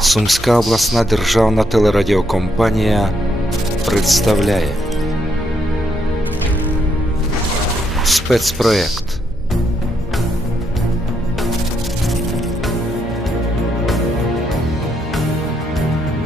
Сумська обласна державна телерадіокомпанія представляє спецпроєкт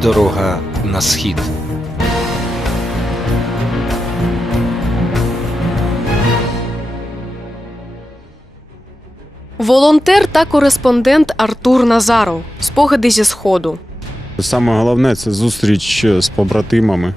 Дорога на схід. Волонтер та кореспондент Артур Назаров. Спогади зі сходу. Саме головне це зустріч з побратимами,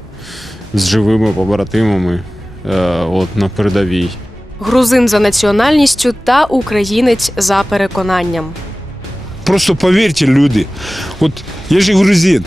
з живими побратимами е, от, на передовій. Грузин за національністю та українець за переконанням. Просто повірте, люди. От я ж грузин.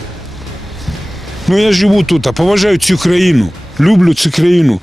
Ну я живу тут, а поважаю цю країну. Люблю цю країну.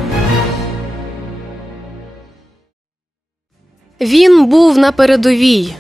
Він був на передовій,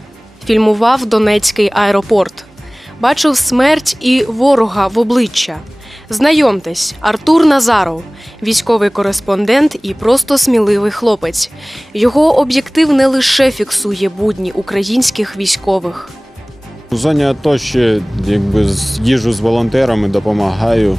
фільмував Донецький аеропорт, бачив смерть і ворога в обличчя. Знайомтесь, Артур Назаров, військовий кореспондент і просто сміливий хлопець. Його об'єктив не лише фіксує будні українських військових. У зоні АТО ще якби з- з волонтерами, допомагаю,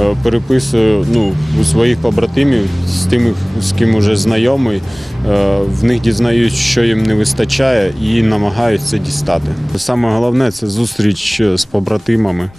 е, переписую ну, у своїх побратимів з тими, з ким уже знайомий. е, В них дізнаюсь, що їм не вистачає, і намагаюся це дістати. Саме головне це зустріч з побратимами,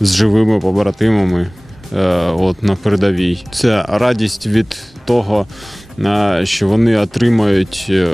з живими побратимами е, от, на передовій. Це радість від того, е, що вони отримають е,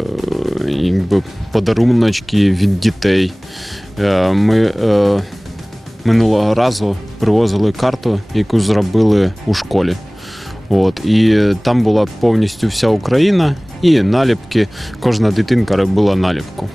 якби, подаруночки від дітей. Е, Ми е, минулого разу привозили карту, яку зробили у школі. От, і там була повністю вся Україна і наліпки. Кожна дитинка робила наліпку.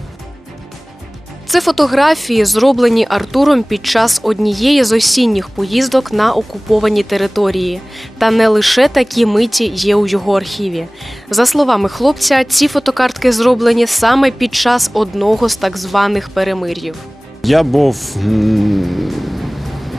Це фотографії, зроблені Артуром під час однієї з осінніх поїздок на окуповані території. Та не лише такі миті є у його архіві. За словами хлопця, ці фотокартки зроблені саме під час одного з так званих перемир'їв. Я був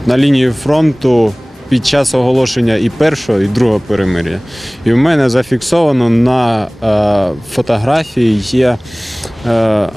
на лінії фронту під час оголошення і першого, і другого перемир'я. І в мене зафіксовано на е, фотографії є е,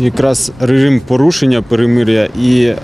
якраз режим порушення перемир'я, і е,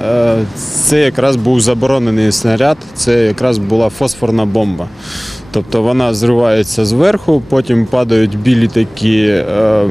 це якраз був заборонений снаряд, це якраз була фосфорна бомба. Тобто вона зривається зверху, потім падають білі такі. Е,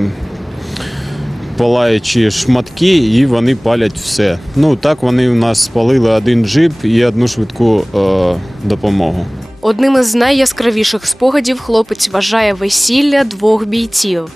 палаючі шматки, і вони палять все. Ну так вони у нас спалили один джип і одну швидку е, допомогу. Одним із найяскравіших спогадів хлопець вважає весілля двох бійців.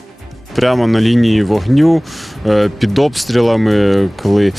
Прямо на лінії вогню е, під обстрілами, коли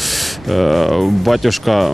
е, батюшка е,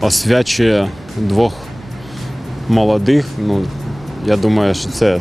освячує двох молодих. Ну, я думаю, що це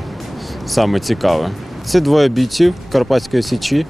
саме цікаве. Це двоє бійців Карпатської Січі,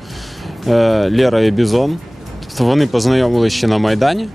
Лера і Бізон. Тобто вони познайомилися ще на Майдані,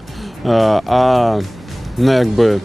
а ну, якби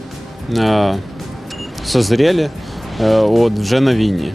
созріли от, вже на війні.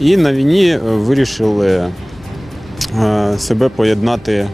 І на війні е, вирішили е, себе поєднати е,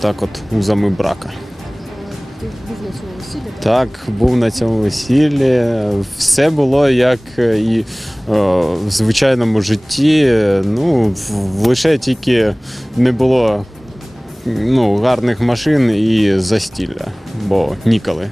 так от узами брака. Так, був на цьому весіллі. Все було як і в звичайному житті. Ну, лише тільки не було ну, гарних машин і застілля, бо ніколи.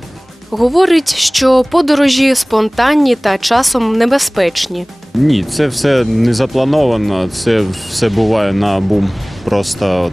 Говорить, що подорожі спонтанні та часом небезпечні. Ні, це все не заплановано, це все буває на бум. Просто от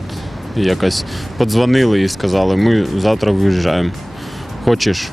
якось подзвонили і сказали, ми завтра виїжджаємо. Хочеш?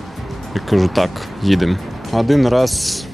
Я кажу, так, їдемо. Один раз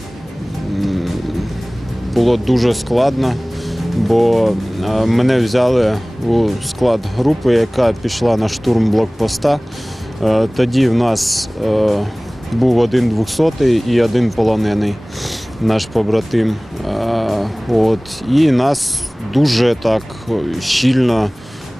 було дуже складно, бо мене взяли у склад групи, яка пішла на штурм блокпоста. Е, Тоді в нас е, був один двохсотий і один полонений наш побратим. От, і нас дуже так щільно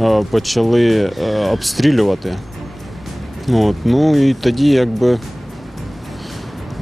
е, почали е, обстрілювати. От, ну і тоді якби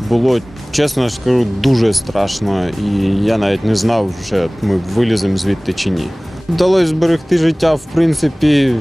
було, чесно скажу, дуже страшно. І я навіть не знав, що ми виліземо звідти чи ні. Вдалося зберегти життя, в принципі,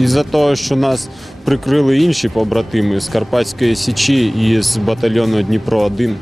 із-за того, що нас прикрили інші побратими з Карпатської Січі і з батальйону Дніпро 1.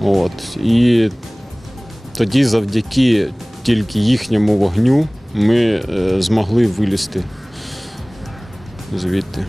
От. І тоді завдяки тільки їхньому вогню ми е, змогли вилізти звідти.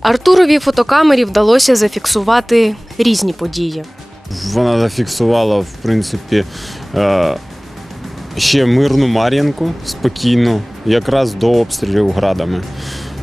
Артурові фотокамері вдалося зафіксувати різні події. Вона зафіксувала, в принципі, е, ще мирну Мар'їнку спокійно, якраз до обстрілів градами.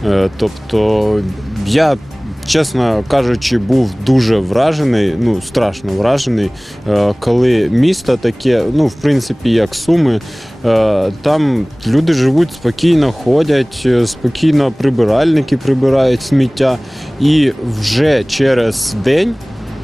Е, Тобто я, чесно кажучи, був дуже вражений, ну страшно вражений, е, коли місто таке, ну, в принципі, як Суми, е, там люди живуть спокійно, ходять, е, спокійно прибиральники прибирають сміття, і вже через день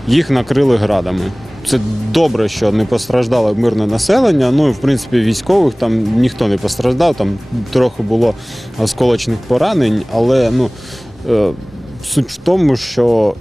їх накрили градами. Це добре, що не постраждало мирне населення. Ну і в принципі військових там ніхто не постраждав, там трохи було осколочних поранень, але ну суть в тому, що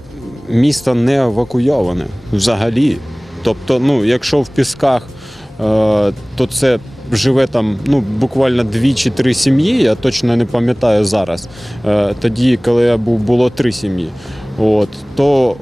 місто не евакуйоване взагалі. Тобто, ну, якщо в пісках, е, то це живе там ну, буквально дві чи три сім'ї, я точно не пам'ятаю зараз. Е, тоді, коли я був, було три сім'ї. От, то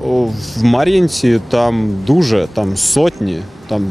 в Мар'їнці там дуже там сотні, там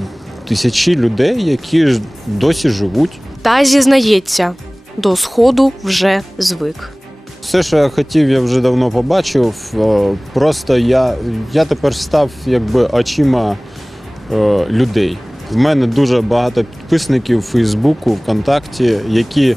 тисячі людей, які досі живуть. Та зізнається, до сходу вже звик. Все, що я хотів, я вже давно побачив. Е, Просто я, я тепер став якби очима е, людей. В мене дуже багато підписників у Фейсбуку, ВКонтакті, які е,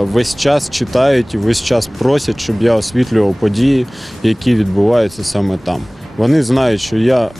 весь час читають весь час просять, щоб я освітлював події, які відбуваються саме там. Вони знають, що я е,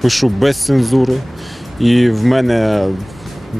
пишу без цензури, і в мене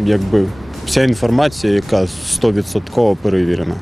якби вся інформація, яка 100% перевірена.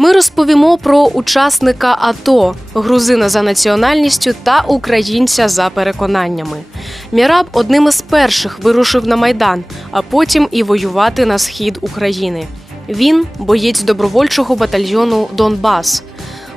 Ми розповімо про учасника АТО, грузина за національністю та українця за переконаннями. Міраб одним із перших вирушив на майдан, а потім і воювати на схід України. Він боєць добровольчого батальйону Донбас.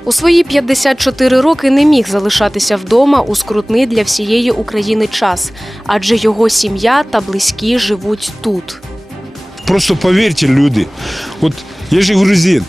У свої 54 роки не міг залишатися вдома у скрутний для всієї України час, адже його сім'я та близькі живуть тут. Просто поверьте, люди. От я же грузин.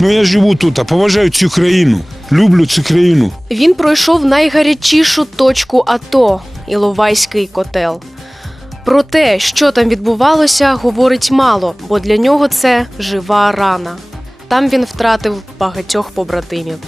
Ну я живу тут, а поважаю цю країну. Люблю цю країну. Він пройшов найгарячішу точку АТО Іловайський котел. Про те, що там відбувалося, говорить мало, бо для нього це жива рана. Там він втратив багатьох побратимів.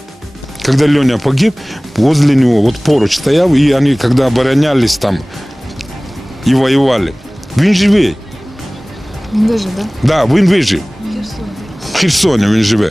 Когда Леня погиб, возле него вот поруч стоял, и они, когда оборонялись там и воевали, він живий. Він вижив, да? Да, він вижив. В Херсоні він живе.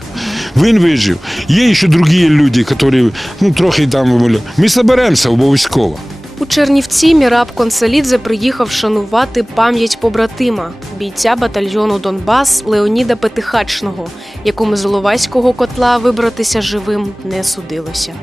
Він вижив. Є ще другі люди, які ну, трохи там були. Ми зберемося обов'язково. У Чернівці Міраб Консалідзе приїхав шанувати пам'ять побратима, бійця батальйону Донбас Леоніда Петихачного, якому з Іловайського котла вибратися живим не судилося.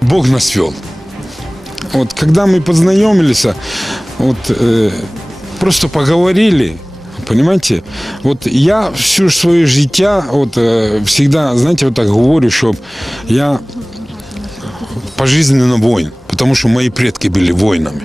Бог нас вел. Вот когда мы познакомились, вот э, просто поговорили, понимаете, вот я всю свое життя, вот э, всегда, знаете, вот так говорю, что я пожизненно воин, потому что мои предки были воинами.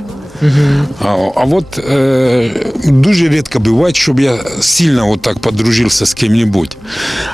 А, а вот э, дуже редко бывает, чтобы я сильно вот так подружился с кем-нибудь.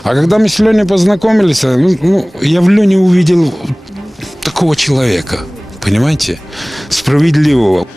А когда мы с Леней познакомились, ну, ну, я в Лене увидел такого человека, понимаете, справедливого.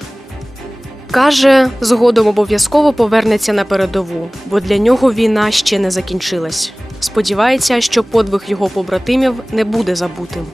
Каже, згодом обов'язково повернеться на передову, бо для нього війна ще не закінчилась. Сподівається, що подвиг його побратимів не буде забутим.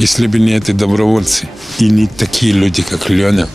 Если бы не эти добровольцы и не такие люди, как Леня,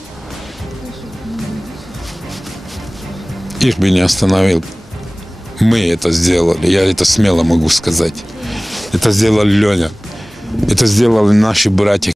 их бы не остановил. Мы это сделали, я это смело могу сказать. Это сделал Леня. Это сделали наши братья,